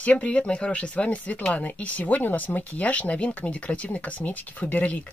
Всем привет, мои хорошие, с вами Светлана. И сегодня у нас макияж новинками декоративной косметики Faberlic.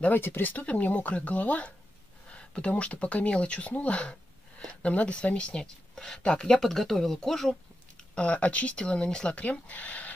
Давайте приступим, мне мокрая голова, потому что пока мелочь уснула, нам надо с вами снять. Так, я подготовила кожу, а, очистила, нанесла крем.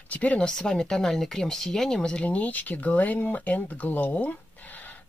Теперь у нас с вами тональный крем с сиянием из линейки Glam and Glow.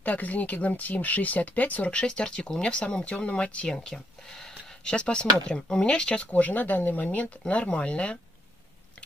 Так, из линейки Glam Team 65-46 артикул. У меня в самом темном оттенке. Сейчас посмотрим. У меня сейчас кожа на данный момент нормальная.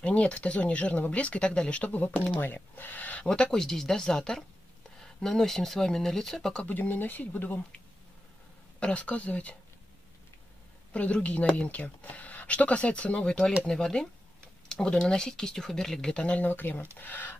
Нет в Т-зоне жирного блеска и так далее, чтобы вы понимали. Вот такой здесь дозатор. Наносим с вами на лицо. Пока будем наносить, буду вам рассказывать про другие новинки. Что касается новой туалетной воды, буду наносить кистью Фаберлик для тонального крема.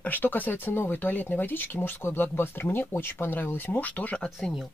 Что касается новой туалетной водички, мужской блокбастер, мне очень понравилось. Муж тоже оценил.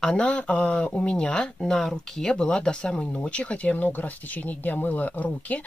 Она э, у меня на руке была до самой ночи, хотя я много раз в течение дня мыла руки,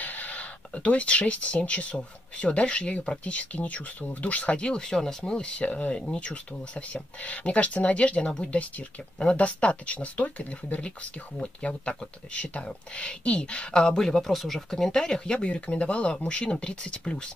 то есть 6-7 часов. Все, дальше я ее практически не чувствовала. В душ сходила, все, она смылась, э, не чувствовала совсем. Мне кажется, на одежде она будет до стирки. Она достаточно стойкая для фаберликовских вод. Я вот так вот считаю. И э, были вопросы уже в комментариях. Я бы ее рекомендовала мужчинам 30+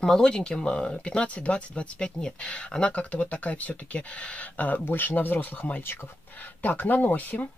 молоденьким 15, 20, 25 нет. Она как-то вот такая все-таки э, больше на взрослых мальчиков. Так, наносим.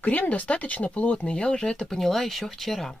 Крем достаточно плотный, я уже это поняла еще вчера.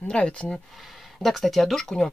Нравится. Да, кстати, одушка у него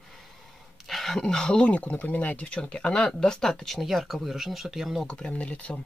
лунику напоминает, девчонки. Она достаточно ярко выражена, что-то я много прям на лицо.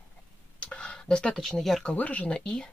Достаточно ярко выражена и...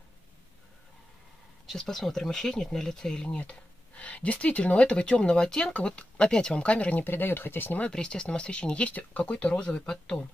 Сейчас посмотрим, исчезнет на лице или нет. Действительно, у этого темного оттенка, вот опять вам камера не передает, хотя снимаю при естественном освещении, есть какой-то розовый подтон.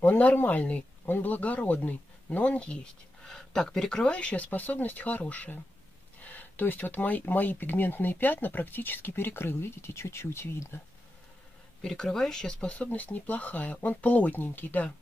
Он нормальный, он благородный, но он есть. Так, перекрывающая способность хорошая. То есть вот мои, мои пигментные пятна практически перекрыл, видите, чуть-чуть видно. Перекрывающая способность неплохая. Он плотненький, да.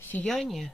Сияние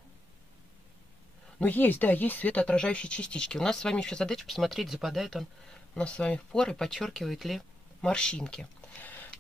ну, есть, да, есть светоотражающие частички. У нас с вами еще задача посмотреть, западает он у нас с вами в поры, подчеркивает ли морщинки.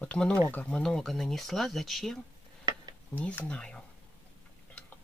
Вот много, много нанесла. Зачем? Не знаю.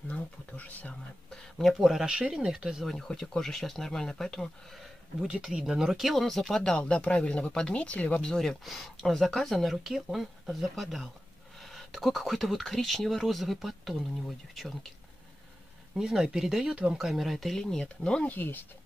На лбу то же самое. У меня поры расширенные в той зоне, хоть и кожа сейчас нормальная, поэтому будет видно. На руке он западал. Да, правильно вы подметили в обзоре заказа. На руке он западал. Такой какой-то вот коричнево-розовый подтон у него, девчонки. Не знаю, передает вам камера это или нет, но он есть.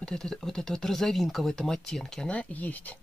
Вот эта вот, эта вот розовинка в этом оттенке, она есть.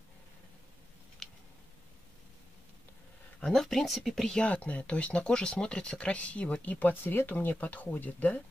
Она, в принципе, приятная, то есть на коже смотрится красиво и по цвету мне подходит, да?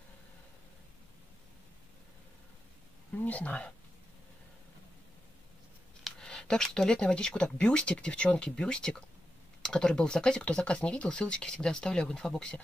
Ну, не знаю. Так что туалетная водичку так. Бюстик, девчонки, бюстик который был в заказе. Кто заказ не видел, ссылочки всегда оставляю в инфобоксе.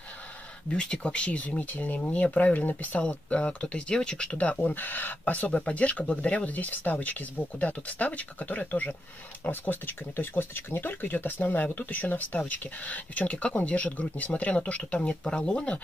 Бюстик вообще изумительный. Мне правильно написал э, кто-то из девочек, что да, он особая поддержка благодаря вот здесь вставочке сбоку. Да, тут вставочка, которая тоже э, с косточками. То есть косточка не только идет основная, вот тут еще на вставочке. Девчонки, как он держит грудь, несмотря на то, что там нет поролона,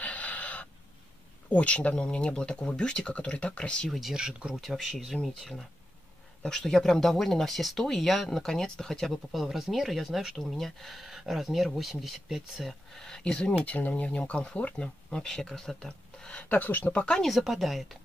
очень давно у меня не было такого бюстика, который так красиво держит грудь. Вообще изумительно. Так что я прям довольна на все 100, и я наконец-то хотя бы попала в размер, и я знаю, что у меня размер 85С. Изумительно мне в нем комфортно, вообще красота. Так, слушай, но пока не западает.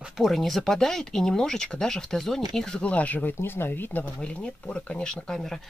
В поры не западает и немножечко даже в Т-зоне их сглаживает. Не знаю, видно вам или нет, поры, конечно, камера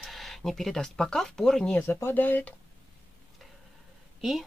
не передаст. Пока в поры не западает. И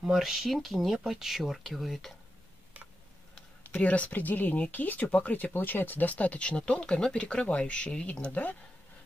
морщинки не подчеркивает при распределении кистью покрытие получается достаточно тонкое, но перекрывающее. Видно, да?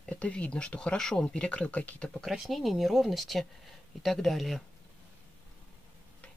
Это видно, что хорошо он перекрыл какие-то покраснения, неровности и так далее.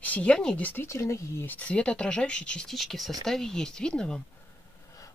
Сияние действительно есть. Светоотражающие частички в составе есть. Видно вам?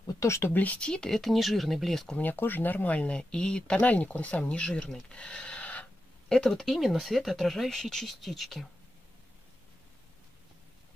Вот то, что блестит, это не жирный блеск. У меня кожа нормальная. И тональник он сам не жирный. Это вот именно светоотражающие частички.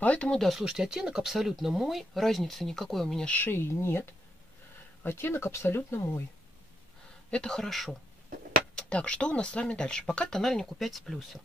Поэтому, да, слушайте, оттенок абсолютно мой. Разницы никакой у меня с шеей нет. Оттенок абсолютно мой. Это хорошо. Так, что у нас с вами дальше? Пока тональнику 5 с плюсом.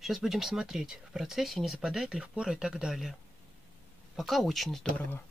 Сейчас будем смотреть в процессе, не западает ли в поры и так далее. Пока очень здорово.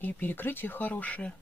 И перекрытие хорошее.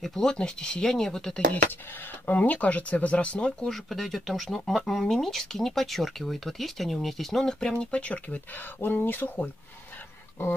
И плотность, и сияние вот это есть. Мне кажется, и возрастной коже подойдет, потому что ну, мимически не подчеркивает. Вот есть они у меня здесь, но он их прям не подчеркивает. Он не сухой.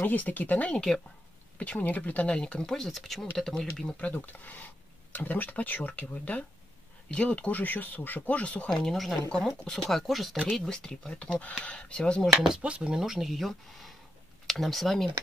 Есть такие тональники. Почему не люблю тональниками пользоваться? Почему вот это мой любимый продукт? Потому что подчеркивают, да? делают кожу еще суше. Кожа сухая не нужна никому, сухая кожа стареет быстрее, поэтому всевозможными способами нужно ее нам с вами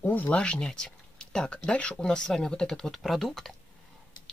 увлажнять. Так, дальше у нас с вами вот этот вот продукт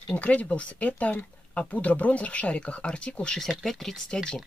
Incredibles. Это а пудра бронзер в шариках, артикул 6531.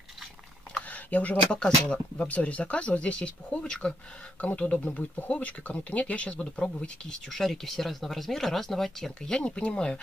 Я уже вам показывала в обзоре заказа. Вот здесь есть пуховочка. Кому-то удобно будет пуховочкой, кому-то нет. Я сейчас буду пробовать кистью. Шарики все разного размера, разного оттенка. Я не понимаю,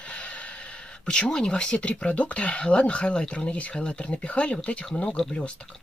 почему они во все три продукта... Ладно, хайлайтер, у меня есть хайлайтер, напихали вот этих много блесток.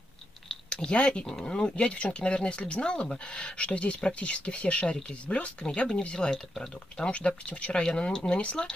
Я, ну, я, девчонки, наверное, если бы знала бы, что здесь практически все шарики с блестками, я бы не взяла этот продукт. Потому что, допустим, вчера я нанесла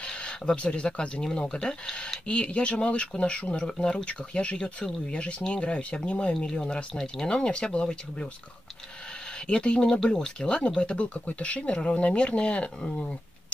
в обзоре заказа немного, да, и я же малышку ношу на, на ручках, я же ее целую, я же с ней играюсь, обнимаю миллион раз на день. Она у меня вся была в этих блесках. И это именно блески. Ладно бы это был какой-то шиммер, равномерная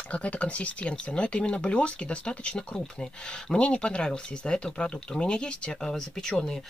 какая-то консистенция, но это именно блески достаточно крупные. Мне не понравился из-за этого продукта. У меня есть э, запеченные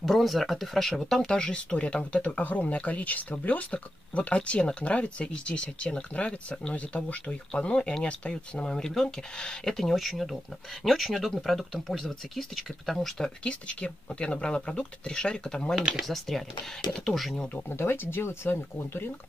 бронзер от Ифраше. Вот там та же история, там вот это огромное количество блесток. Вот оттенок нравится, и здесь оттенок нравится, но из-за того, что их полно, и они остаются на моем ребенке, это не очень удобно. Не очень удобно продуктом пользоваться кисточкой, потому что в кисточке, вот я набрала продукты, три шарика там маленьких застряли. Это тоже неудобно. Давайте делать с вами контуринг.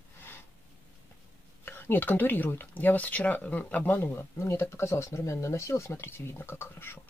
Нет, контурирует. Я вас вчера обманула. Ну, мне так показалось, на румяна наносила. Смотрите, видно, как хорошо.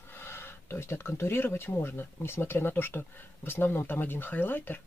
То есть отконтурировать можно, несмотря на то, что в основном там один хайлайтер.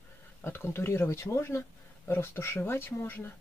Отконтурировать можно, растушевать можно.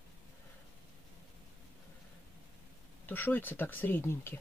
Тушуется так средненько.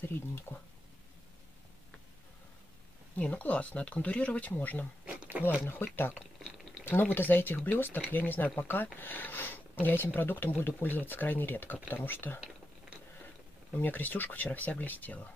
Средненько. Не, ну классно, отконтурировать можно. Ладно, хоть так. Но вот из-за этих блесток, я не знаю, пока я этим продуктом буду пользоваться крайне редко, потому что у меня крестюшка вчера вся блестела.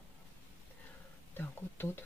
Так, вот тут.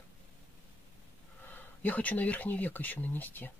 Я хочу на верхний век еще нанести.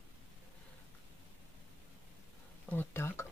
Вот так.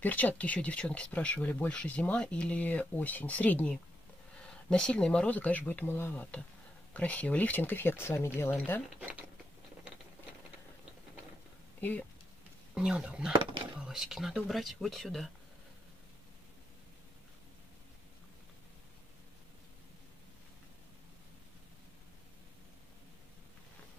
Перчатки еще девчонки спрашивали, больше зима или осень. Средние. На сильные морозы, конечно, будет маловато. Красиво. Лифтинг-эффект с вами делаем, да? И неудобно. Волосики надо убрать вот сюда.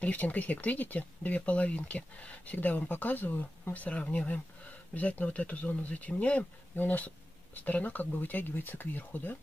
Лифтинг-эффект, видите? Две половинки. Всегда вам показываю. Мы сравниваем. Обязательно вот эту зону затемняем. И у нас сторона как бы вытягивается кверху, да?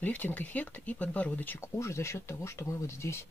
Лифтинг-эффект и подбородочек уже за счет того, что мы вот здесь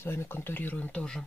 с вами контурируем тоже.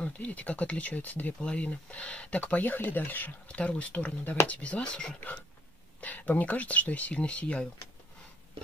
Вот видите, как отличаются две половины. Так, поехали дальше. Вторую сторону давайте без вас уже. Вам не кажется, что я сильно сияю?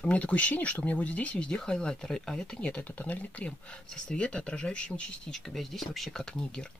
У меня такое ощущение, что у меня вот здесь везде хайлайтер, а это нет, это тональный крем со светоотражающими частичками, а здесь вообще как нигер.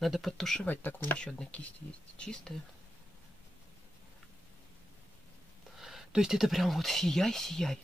Надо подтушевать. Так, у меня еще одна кисть есть, чистая. То есть это прям вот сияй, сияй.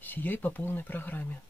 Сияй по полной программе.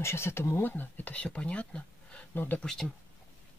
Ну, сейчас это модно, это все понятно. Но, допустим,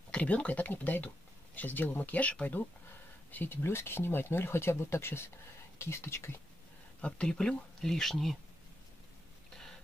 к ребенку я так не подойду. Сейчас сделаю макияж и пойду все эти блески снимать. Ну, или хотя бы вот так сейчас кисточкой обтреплю лишние.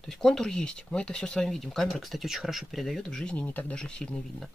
То есть контур есть. Мы это все с вами видим. Камера, кстати, очень хорошо передает. В жизни не так даже сильно видно.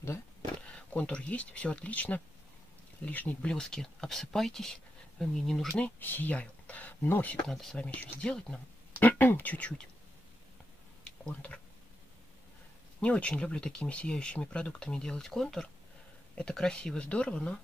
Да? Контур есть, все отлично. Лишние блески обсыпайтесь. Вы мне не нужны. Сияю. Носик надо с вами еще сделать нам. Чуть-чуть контур. Не очень люблю такими сияющими продуктами делать контур. Это красиво, здорово, но,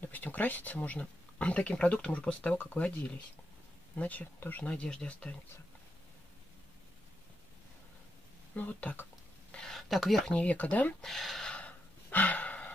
допустим, краситься можно таким продуктом уже после того, как вы оделись. Иначе тоже на одежде останется. Ну, вот так. Так, верхнее веко, да?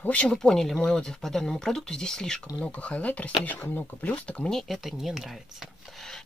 В общем, вы поняли мой отзыв по данному продукту. Здесь слишком много хайлайтера, слишком много блесток. Мне это не нравится.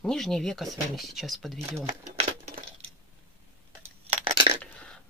Нижнее веко с вами сейчас подведем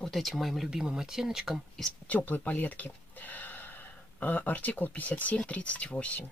вот этим моим любимым оттеночком из теплой палетки. А, артикул 5738.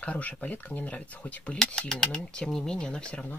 Хорошая палетка, мне нравится, хоть и пылит сильно, но тем не менее она все равно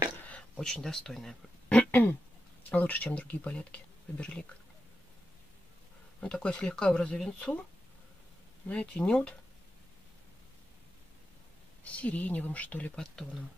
очень достойная. Лучше, чем другие палетки Фаберлик. Он такой слегка в розовинцу, знаете, нюд сиреневым, что ли, подтоном,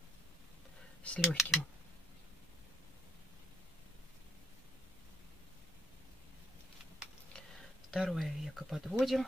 с легким. Второе веко подводим.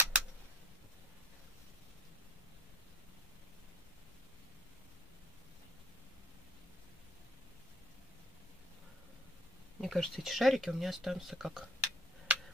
Мне кажется, эти шарики у меня останутся как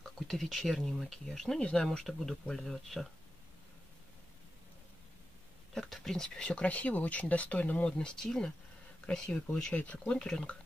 какой-то вечерний макияж. Ну, не знаю, может, и буду пользоваться. Так-то, в принципе, все красиво, очень достойно, модно, стильно. Красивый получается контуринг.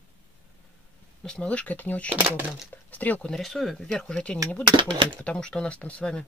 Но с малышкой это не очень удобно. Стрелку нарисую, вверх уже тени не буду использовать, потому что у нас там с вами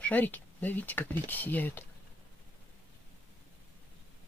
шарики. Да, видите, как веки сияют.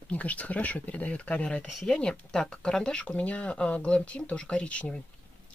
Мне кажется, хорошо передает камера это сияние. Так, карандашик у меня э, Glam Team, тоже коричневый.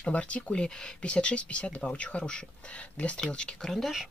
В артикуле 56-52, очень хороший для стрелочки карандаш.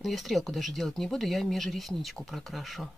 Но я стрелку даже делать не буду, я межресничку прокрашу.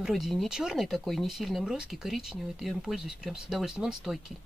Вроде и не черный такой, не сильно броский, коричневый. Я им пользуюсь прям с удовольствием. Он стойкий.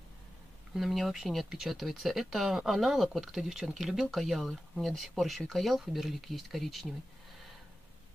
Он на меня вообще не отпечатывается. Это аналог, вот кто, девчонки, любил каялы. У меня до сих пор еще и каял Фаберлик есть коричневый.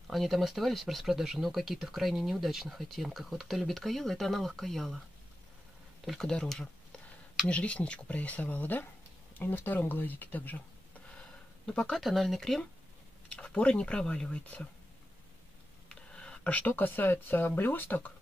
Они там оставались в распродаже, но какие-то в крайне неудачных оттенках. Вот кто любит каялы, это аналог каяла только дороже. Межресничку прорисовала, да? И на втором глазике также. Но пока тональный крем в поры не проваливается. А что касается блесток,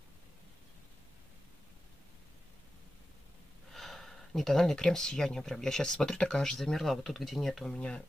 не тональный крем с прям. Я сейчас смотрю, такая аж замерла. Вот тут, где нет у меня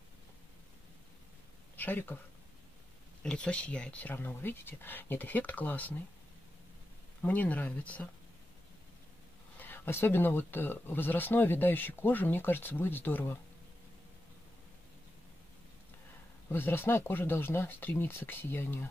шариков, лицо сияет все равно, вы видите? Нет, эффект классный. Мне нравится. Особенно вот э, возрастной, видающей кожи, мне кажется, будет здорово. Возрастная кожа должна стремиться к сиянию.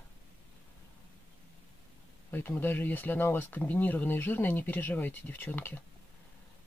Поэтому даже если она у вас комбинированная и жирная, не переживайте, девчонки.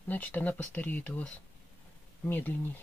Значит, она постареет у вас медленней.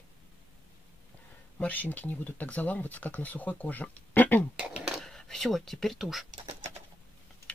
Морщинки не будут так заламываться, как на сухой коже. Все, теперь тушь.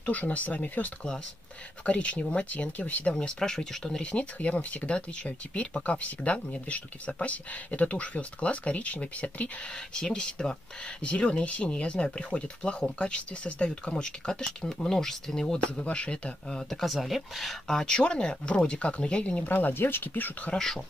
Тушь у нас с вами First Class в коричневом оттенке. Вы всегда у меня спрашиваете, что на ресницах, я вам всегда отвечаю. Теперь, пока всегда, у меня две штуки в запасе, это тушь First Class коричневый 53-72. Зеленый и синий, я знаю, приходят в плохом качестве, создают комочки-катышки. Множественные отзывы ваши это э, доказали. А черная, вроде как, но я ее не брала. Девочки пишут хорошо.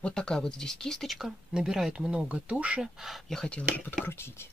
Вот такая вот здесь кисточка. Набирает много туши. Я хотела же подкрутить.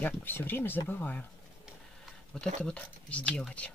Я все время забываю вот это вот сделать.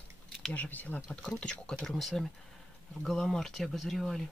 Я же взяла подкруточку, которую мы с вами в Галамарте обозревали.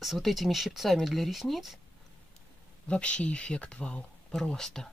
С вот этими щипцами для ресниц вообще эффект вау. Просто.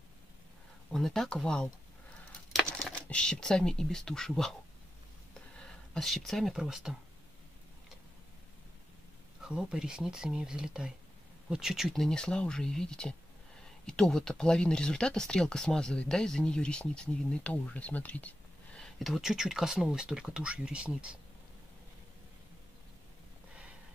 Он и так вау. С щипцами и без туши вау. А с щипцами просто. Хлопай ресницами и взлетай. Вот чуть-чуть нанесла уже, и видите, и то вот половина результата стрелка смазывает, да, из-за нее ресниц не видно. И то уже, смотрите. Это вот чуть-чуть коснулось только тушью ресниц.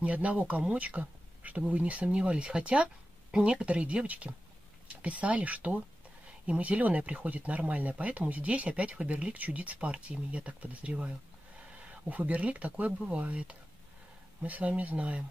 Ни одного комочка, чтобы вы не сомневались. Хотя некоторые девочки писали, что им и зеленая приходит нормальная. Поэтому здесь опять Фаберлик чудит с партиями, я так подозреваю. У Фаберлик такое бывает. Мы с вами знаем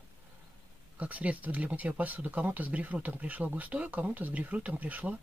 как средство для мытья посуды. Кому-то с грейпфрутом пришло густое, кому-то с грейпфрутом пришло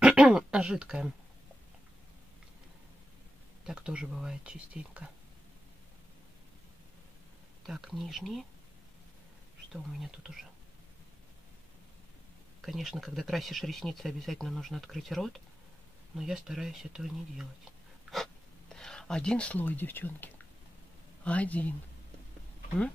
жидкое. Так тоже бывает частенько. Так, нижний. Что у меня тут уже? Конечно, когда красишь ресницы, обязательно нужно открыть рот, но я стараюсь этого не делать. Один слой, девчонки. Один. М?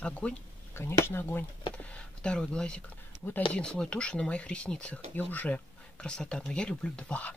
Огонь? конечно, огонь. Второй глазик. Вот один слой туши на моих ресницах. И уже красота. Но я люблю два.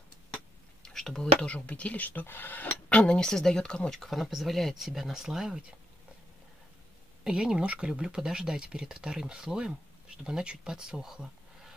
Чтобы вы тоже убедились, что она не создает комочков. Она позволяет себя наслаивать. Я немножко люблю подождать перед вторым слоем, чтобы она чуть подсохла.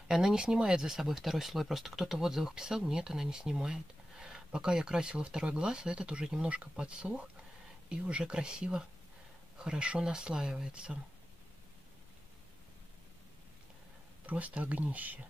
И она не снимает за собой второй слой. Просто кто-то в отзывах писал, нет, она не снимает. Пока я красила второй глаз, этот уже немножко подсох и уже красиво, хорошо наслаивается. Просто огнище.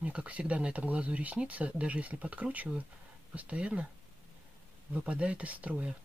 Мне, как всегда, на этом глазу ресница, даже если подкручиваю, постоянно выпадает из строя.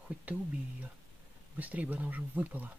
Хоть ты убей ее. Быстрее бы она уже выпала.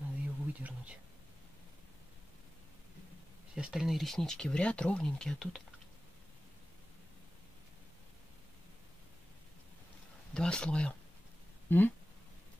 Надо ее выдернуть. Все остальные реснички в ряд, ровненькие, а тут... Два слоя. М?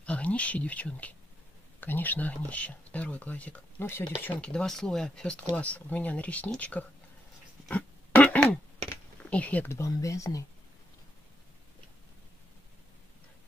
Огнище, девчонки. Конечно, огнище. Второй глазик. Ну все, девчонки, два слоя first класс у меня на ресничках. Эффект бомбезный.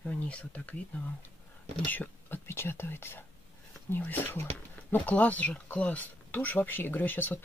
Вниз вот так видно вам. Еще отпечатывается. Не высохло. Ну класс же, класс. Тушь вообще, я говорю, сейчас вот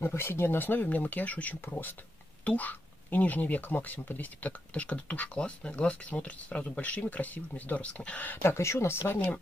на повседневной основе у меня макияж очень прост. Тушь и нижний век максимум подвести, так, потому что когда тушь классная, глазки смотрятся сразу большими, красивыми, здоровскими. Так, еще у нас с вами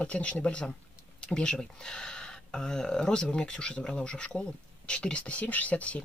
оттеночный бальзам бежевый. А, розовый меня Ксюша забрала уже в школу. 407-67.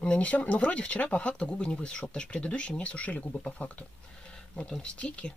Нанесем, но вроде вчера по факту губы не высушил, потому что предыдущие мне сушили губы по факту. Вот он в стике.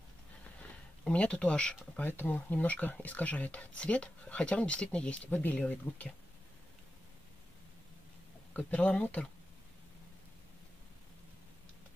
У меня татуаж, поэтому немножко искажает цвет, хотя он действительно есть, выбеливает губки. Перламутр.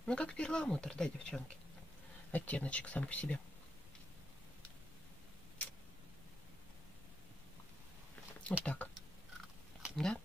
Ну, как перламутр, да, девчонки? Оттеночек сам по себе. Вот так. Да?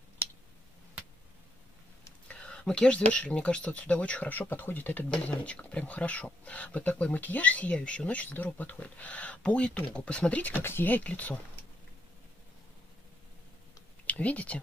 Макияж завершили. Мне кажется, вот сюда очень хорошо подходит этот бальзамчик. Прям хорошо. Вот такой макияж сияющий, он очень здорово подходит. По итогу, посмотрите, как сияет лицо. Видите?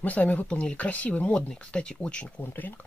Мы с вами выполнили красивый, модный, кстати, очень контуринг.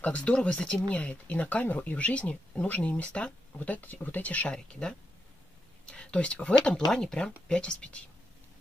Как здорово затемняет и на камеру, и в жизни нужные места вот эти, вот эти шарики, да? То есть в этом плане прям 5 из 5.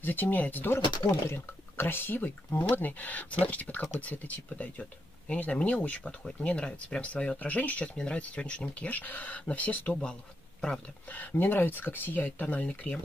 Затемняет здорово контуринг красивый, модный. Смотрите, под какой цветотип подойдет. Я не знаю, мне очень подходит. Мне нравится прям свое отражение. Сейчас мне нравится сегодняшний макияж на все 100 баллов. Правда. Мне нравится, как сияет тональный крем.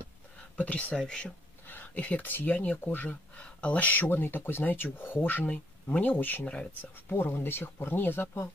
Потрясающе. Эффект сияния кожи. Лощеный такой, знаете, ухоженный. Мне очень нравится. В пору он до сих пор не запал.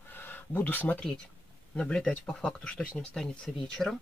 Буду смотреть, наблюдать по факту, что с ним станется вечером.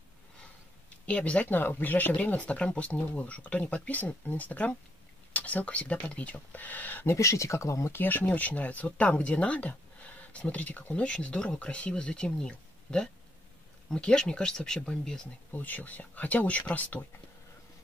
И обязательно в ближайшее время Инстаграм пост не выложу. Кто не подписан на Инстаграм, Ссылка всегда под видео. Напишите, как вам макияж. Мне очень нравится. Вот там, где надо, смотрите, как он очень здорово, красиво затемнил. Да? Макияж, мне кажется, вообще бомбезный получился. Хотя очень простой.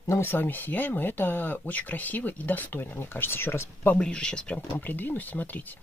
Но мы с вами сияем, и это очень красиво и достойно, мне кажется. Еще раз поближе сейчас прям к вам придвинусь. Смотрите.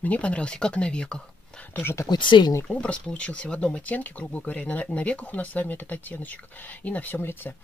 Мне понравился, как на веках. Тоже такой цельный образ получился в одном оттенке, грубо говоря. На, на веках у нас с вами этот оттеночек и на всем лице.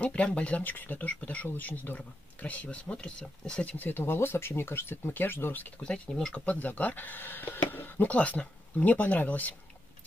И прям бальзамчик сюда тоже подошел очень здорово. Красиво смотрится. И с этим цветом волос вообще, мне кажется, этот макияж здоровский. Такой, знаете, немножко под загар. Ну, классно. Мне понравилось.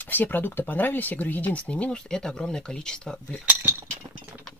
Все продукты понравились. Я говорю, единственный минус – это огромное количество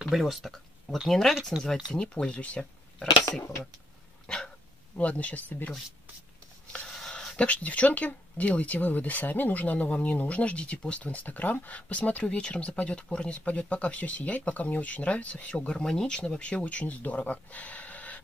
блесток. Вот не нравится, называется, не пользуйся. Рассыпала. Ладно, сейчас соберем. Так что, девчонки, делайте выводы сами. Нужно оно вам не нужно. Ждите пост в Инстаграм. Посмотрю вечером, западет в не западет. Пока все сияет, пока мне очень нравится, все гармонично, вообще очень здорово.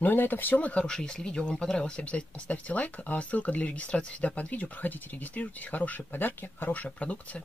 Ну и на этом все, мои хорошие. Если видео вам понравилось, обязательно ставьте лайк. А ссылка для регистрации всегда под видео. Проходите, регистрируйтесь. Хорошие подарки, хорошая продукция.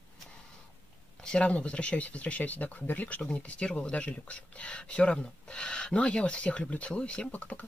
Все равно возвращаюсь, возвращаюсь сюда к Фаберлик, чтобы не тестировала даже люкс. Все равно. Ну а я вас всех люблю, целую. Всем пока-пока.